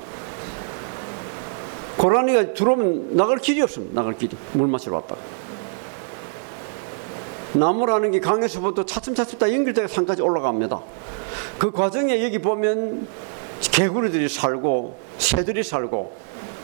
고라니가 들어오면 나갈 길이 없습니다. 나갈 길이. 물 마시러 왔다가. 나무라는 게 강에서부터 차츰차츰 다 연결돼서 산까지 올라갑니다. 그 과정에 여기 보면 개구리들이 살고 새들이 살고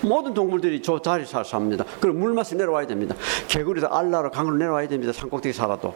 모든 동물들이 저 자리 살 삽니다. 그럼 물 마시 내려와야 됩니다. 개구리도 알라로 강으로 내려와야 됩니다. 산꼭대기 살아도.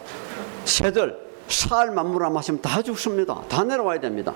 새들 살 만물 안 마시면 다 죽습니다. 다 내려와야 됩니다.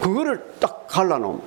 그거를 딱 갈라놓으면,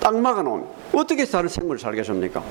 딱 막아놓으면, 어떻게 다른 생물을 살겠습니까?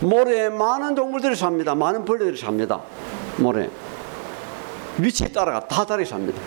모래에 많은 동물들이 삽니다. 많은 벌레들이 삽니다. 모래. 위치에 따라가 다 다르게 삽니다.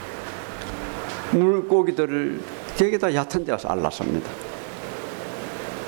물고기들을 되게 다 얕은 데 와서 알랐습니다.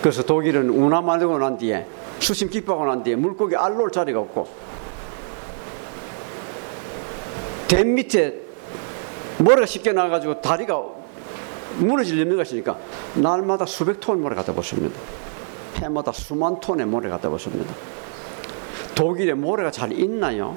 그래서 독일은 운하 말고 난 뒤에 수심 깊어가고 난 뒤에 물고기 알놀 자리가 없고 댐 밑에 모래가 쉽게 나가지고 다리가 무너질 염려가 있으니까 날마다 수백 톤 모래 갖다 붙습니다. 해마다 수만 톤의 모래 갖다 붙습니다. 독일에 모래가 잘 있나요?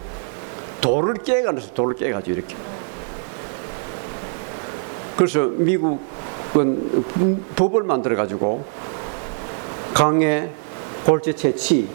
돌을 깨가면서 돌을 깨가지고 이렇게 그래서 미국은 법을 만들어 가지고 강에 골재 채취,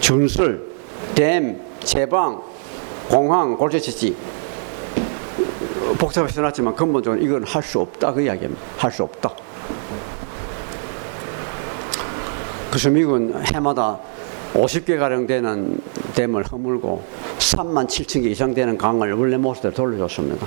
준설, 댐, 제방, 공항, 골재 채취 복잡하게 써놨지만 근본적으로 이건 할 수 없다 그 이야기입니다. 할 수 없다. 그래서 미국은 해마다 50개 가량 되는 댐을 허물고 3만 7천 개 이상 되는 강을 원래 모습대로 돌려줬습니다.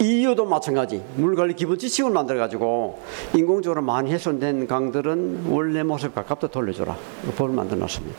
이유도 마찬가지. 물관리 기본 지침을 만들어 가지고 인공적으로 많이 훼손된 강들은 원래 모습 가깝다 돌려줘라. 법을 만들어 놨습니다.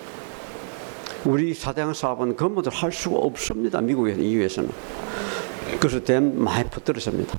우리 사대강 사업은 근본적으로 할 수가 없습니다. 미국에 EU에서는. 그래서 댐 많이 퍼뜨렸습니다.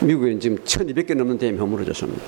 미국에는 지금 1200개 넘는 댐이 허물어졌습니다.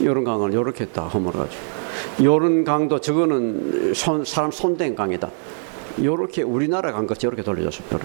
이런 강을 이렇게 다 허물어가지고. 이런 강도 저거는 손, 사람 손댄 강이다. 이렇게 우리나라 강같이 이렇게 돌려줬습니다.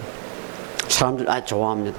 사람들 아주 좋아합니다.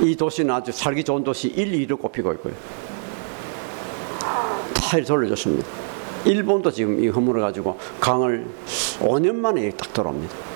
이 도시는 아주 살기 좋은 도시 1, 2를 꼽히고 있고요. 다 돌려줬습니다. 일본도 지금 이 허물어 가지고 강을 5년 만에 딱 돌아옵니다.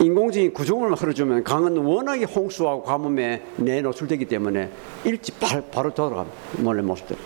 인공적인 구조물만 흘러주면 강은 워낙에 홍수하고 가뭄에 내노출되기 때문에 일찍 바로, 바로 돌아갑니다. 원래 모습대로.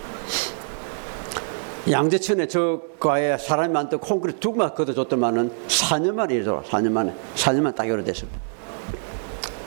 양재천에 저 과에 사람이 많던 콘크리트 두 개만 걷어줬더만은 4년 만에 돌아 4년 만에 4년 만에 딱 이래 됐습니다.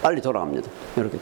빨리 돌아갑니다. 이렇게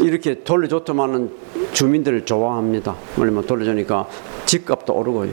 이렇게 돌려줬더만은 주민들을 좋아합니다. 왜냐면 돌려주니까 집값도 오르고요.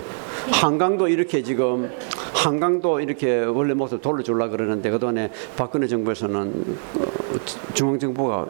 한강도 이렇게 지금 한강도 이렇게 원래 모습 돌려주려 그러는데 그동안에 박근혜 정부에서는 어, 중앙정부가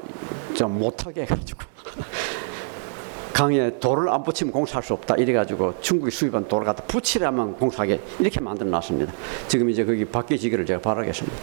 좀 못하게 해가지고 강에 돌을 안 붙이면 공사할 수 없다 이래가지고 중국이 수입한 돌을 갖다 붙이려면 공사하게 이렇게 만들어 놨습니다. 지금 이제 거기 바뀌지기를 제가 바라겠습니다.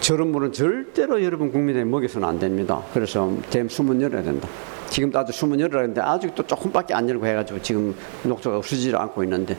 저런 물은 절대로 여러분 국민에 먹여서는 안 됩니다. 그래서 댐 수문 열어야 된다. 지금도 아주 수문 열어야 되는데 아직도 조금밖에 안 열고 해가지고 지금 녹조가 없어지지 않고 있는데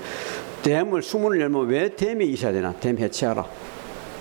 댐을 수문을 열면 왜 댐이 있어야 되나? 댐 해체하라.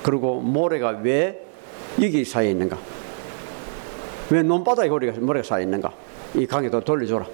그리고 모래가 왜 여기 사이에 있는가? 왜 논바닥에 모래가, 모래가 쌓여 있는가? 이 강에도 돌려줘라.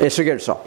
에스겔서.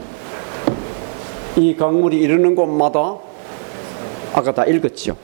이 강물이 이르는 곳마다 아까 다 읽었지요.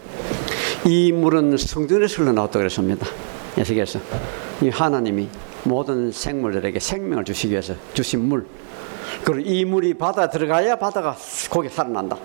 이 물은 성전에서 흘러나왔다 그랬습니다. 에스겔서. 이 하나님이 모든 생물들에게 생명을 주시기 위해서 주신 물. 그리고 이 물이 바다 들어가야 바다가 거기 살아난다.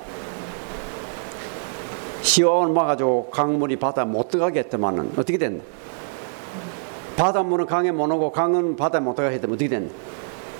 시원 막아가지고 강물이 바다 못 들어가게 했더만은 어떻게 됐나? 바닷물은 강에 못 오고 강은 바다에 못 들어가게 했더만 어떻게 됐나?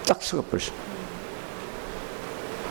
딱 썩어버렸어.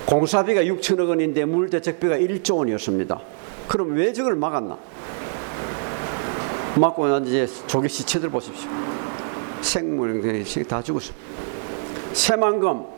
공사비가 6천억 원인데 물대책비가 1조 원이었습니다. 그럼 왜 저걸 막았나? 막고 난 이제 조개 시체들 보십시오. 생물 다 죽었어. 새만금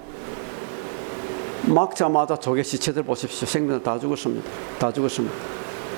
막자마자 조개 시체들 보십시오. 생물 다 죽었습니다. 다 죽었습니다.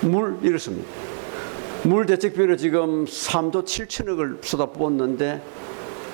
물 이렇습니다. 물 대책비를 지금 3도 7천억을 쏟아부었는데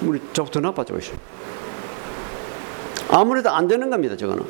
물이 더 나빠지고 있어요. 아무래도 안 되는 겁니다. 저거는.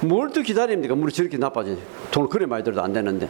뭘 또 기다립니까? 물이 저렇게 나빠지지. 돈을 그래 많이 들어도 안 되는데.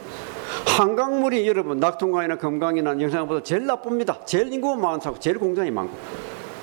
한강물이 여러분 낙동강이나 금강이나 영산강보다 제일 나쁩니다. 제일 인구가 많고 제일 공장이 많고.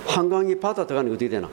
한강이 바다 들어가는 게 어떻게 되나?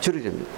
됩니다.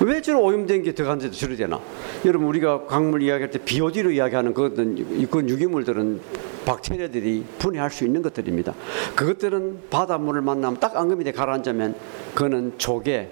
왜 저런 오염된 게 들어간데도 저리 되나? 여러분 우리가 강물 이야기할 때 BOD로 이야기하는 그것은 그 유기물들은 박테리아들이 분해할 수 있는 것들입니다. 그것들은 바닷물을 만나면 딱 앙금이 돼 가라앉으면 그거는 조개,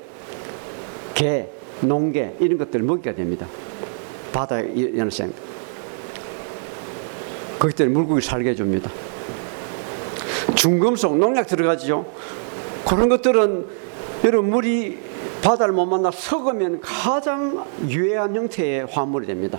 개, 농개 이런 것들을 먹이게 됩니다. 바다 연생. 거기 때문에 물고기 살게 해줍니다. 중금속, 농약 들어가지요. 그런 것들은 여러분 물이 바다를 못 만나 썩으면 가장 유해한 형태의 화물이 됩니다.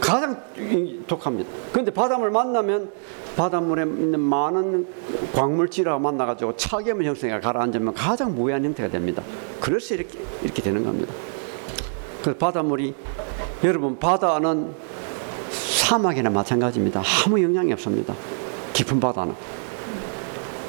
가장 독합니다. 그런데 바닷물 만나면 바닷물에 있는 많은 광물질하고 만나가지고 차계물 형성이 가라앉으면 가장 무해한 형태가 됩니다. 그래서 이렇게, 이렇게 되는 겁니다. 그래서 바닷물이 여러분 바다는 사막이나 마찬가지입니다. 아무 영향이 없습니다. 깊은 바다는.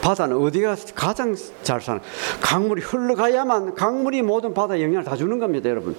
바다는 어디가 가장 잘 사는? 강물이 흘러가야만 강물이 모든 바다에 영향을 다 주는 겁니다 여러분.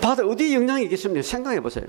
바다 어디에 영향이 있겠습니까? 생각해 보세요.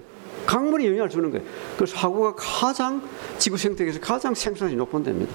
강물이 영향을 주는 거예요. 그래서 하구가 가장 지구 생태계에서 가장 생산이 높은 데입니다.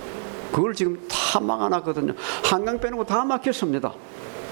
그걸 지금 다 막아놨거든요. 한강 빼놓고 다 막혔습니다.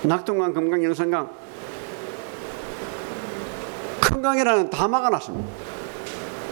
낙동강 금강 영산강. 큰 강이라는 다 막아놨습니다.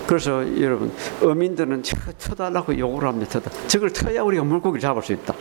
그래서 여러분 어민들은 저 터달라고 요구를 합니다. 터다. 저걸 터야 우리가 물고기를 잡을 수 있다.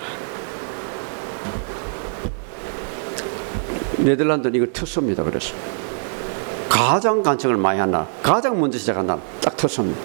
네덜란드는 이걸 터습니다. 그래서 가장 간청을 많이 한 날, 가장 먼저 시작한 날, 딱 터습니다.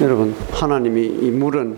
여러분 하나님이 이 물은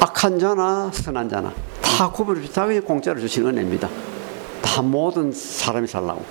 악한 자나 선한 자나 다 구분을 자기 공짜로 주신 은혜입니다. 다 모든 사람이 살라고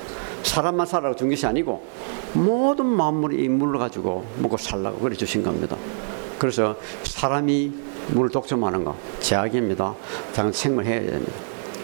사람만 살라고 준 것이 아니고 모든 만물이 이 물을 가지고 먹고 살라고 그래 주신 겁니다. 그래서 사람이 물을 독점하는 거 제약입니다. 당연 생물해야 됩니다.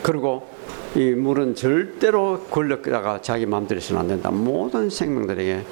그리고 이 물은 절대로 권력자가 자기 마음대로 해서는 안 된다. 모든 생명들에게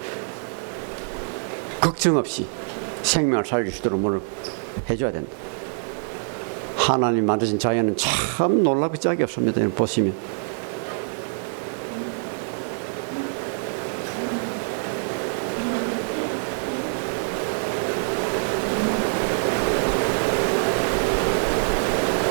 걱정 없이 생명을 살릴 수 있도록 물을 해줘야 된다. 하나님 만드신 자연은 참 놀랍고 짝이 없습니다. 보시면.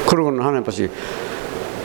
그러고는 하나님 보시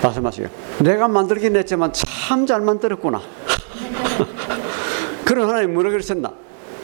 말씀하시요. 내가 만들긴 했지만 참 잘 만들었구나. 그런 하나님 뭐라 그러셨나?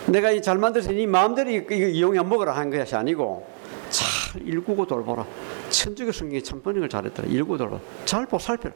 내가 이 잘 만들어서 네 마음대로 이거 이용해 먹으라 한 것이 아니고 잘 일구고 돌보라. 천주교 성경이 참 번역을 잘했더라. 일구고 돌보라. 잘 보살펴라.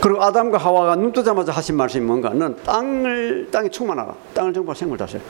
그리고 아담과 하와가 눈 뜨자마자 하신 말씀이 뭔가? 넌 땅을 땅에 충만하라. 땅을 정복할 생물 다스려.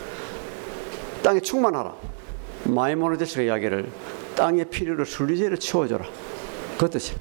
땅에 충만하라. 마이모니데스 이야기를 땅의 필요를 순리대로 채워줘라. 그 뜻이.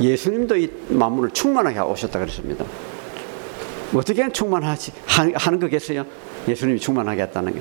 예수님도 이 만물을 충만하게 오셨다 그랬습니다. 어떻게 충만하지 하는 거겠어요? 예수님이 충만하게 했다는 게.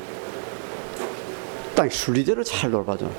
땅 순리대로 잘 돌봐줘.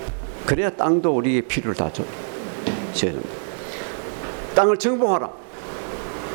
그래야 땅도 우리의 필요를 다 줘. 땅을 정복하라.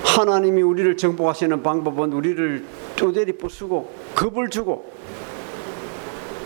하나님이 우리를 정복하시는 방법은 우리를 쪼대리 부수고 겁을 주고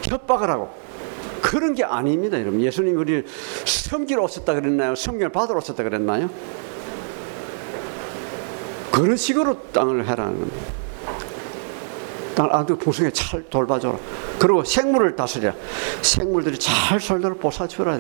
협박을 하고 그런 게 아닙니다, 여러분. 예수님이 우리를 섬기러 오셨다 그랬나요? 섬김을 받으러 오셨다 그랬나요? 그런 식으로 땅을 해라는 겁니다. 땅을 아주 풍성하게 잘 돌봐줘라. 그리고 생물을 다스려. 생물들이 잘 살도록 보살펴라.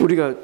우리가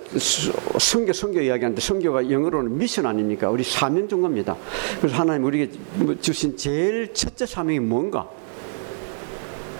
성교 성교 이야기하는데 성교가 영어로는 미션 아닙니까? 우리 사명 준 겁니다. 그래서 하나님 우리에게 주신 제일 첫째 사명이 뭔가?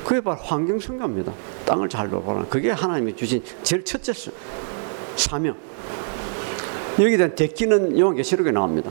그게 바로 환경 성교입니다. 땅을 잘 돌보라. 그게 하나님이 주신 제일 첫째 사명. 여기에 대한 대기는 요한계시록에 나옵니다.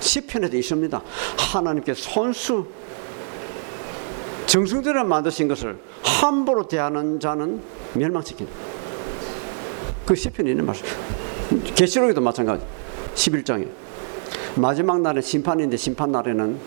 시편에도 있습니다. 하나님께 손수 정승들을 만드신 것을 함부로 대하는 자는 멸망시킨다. 그 시편에 있는 말씀. 계시록에도 마찬가지. 11장에 마지막 날은 심판인데 심판 날에는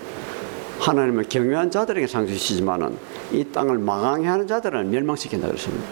하나님을 경외한 자들에게 상 주시지만은 이 땅을 망하게 하는 자들은 멸망시킨다 그랬습니다.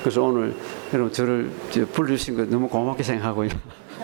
그래서 오늘 여러분 저를 불러주신 거 너무 고맙게 생각하고요.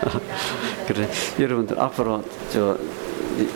그래 여러분들 앞으로 저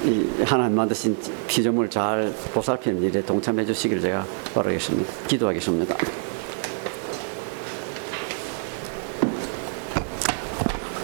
이, 하나님 만드신 피조물 잘 보살피는 일에 동참해 주시기를 제가 바라겠습니다. 기도하겠습니다.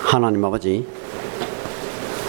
하나님 아버지,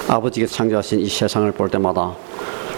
아버지께서 창조하신 이 세상을 볼 때마다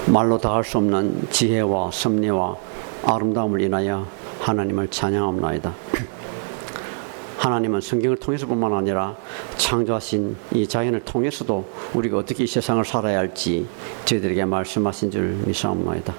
말로 다 할 수 없는 지혜와 섭리와 아름다움을 인하여 하나님을 찬양합나이다. 하나님은 성경을 통해서뿐만 아니라 창조하신 이 자연을 통해서도 우리가 어떻게 이 세상을 살아야 할지 저희들에게 말씀하신 줄 믿사옵나이다.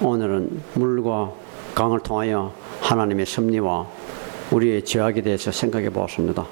오늘은 물과 강을 통하여 하나님의 섭리와 우리의 죄악에 대해서 생각해 보았습니다.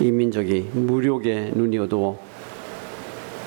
이 민족이 무력의 눈이 어두워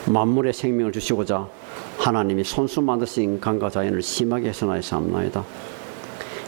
만물의 생명을 주시고자 하나님이 손수 만드신 강과 자연을 심하게 훼손하였사옵나이다.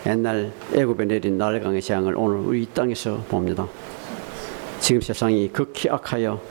옛날 애굽에 내린 날강의 재앙을 오늘 우리 땅에서 봅니다. 지금 세상이 극히 악하여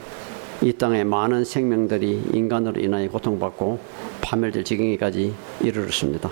이 땅에 많은 생명들이 인간으로 인하여 고통받고 파멸될 지경에까지 이르렀습니다.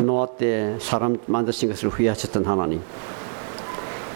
노아 때 사람 만드신 것을 후회하셨던 하나님,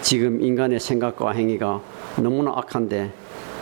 지금 인간의 생각과 행위가 너무나 악한데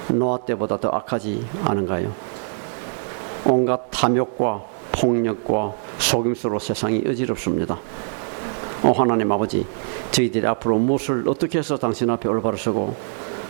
노아 때보다 더 악하지 않은가요? 온갖 탐욕과 폭력과 속임수로 세상이 어지럽습니다. 어, 하나님 아버지, 저희들이 앞으로 무엇을 어떻게 해서 당신 앞에 올바로 서고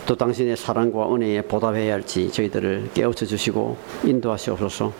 또 당신의 사랑과 은혜에 보답해야 할지 저희들을 깨우쳐 주시고 인도하시옵소서.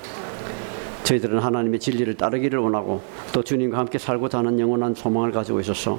저희들은 하나님의 진리를 따르기를 원하고 또 주님과 함께 살고자 하는 영원한 소망을 가지고 있어서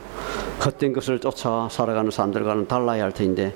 헛된 것을 쫓아 살아가는 사람들과는 달라야 할 터인데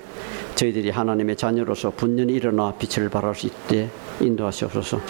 저희들이 하나님의 자녀로서 분연히 일어나 빛을 발할 수 있게 인도하시옵소서.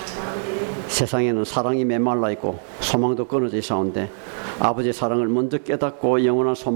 세상에는 사랑이 메말라 있고 소망도 끊어져 있사온데 아버지의 사랑을 먼저 깨닫고 영원한 소망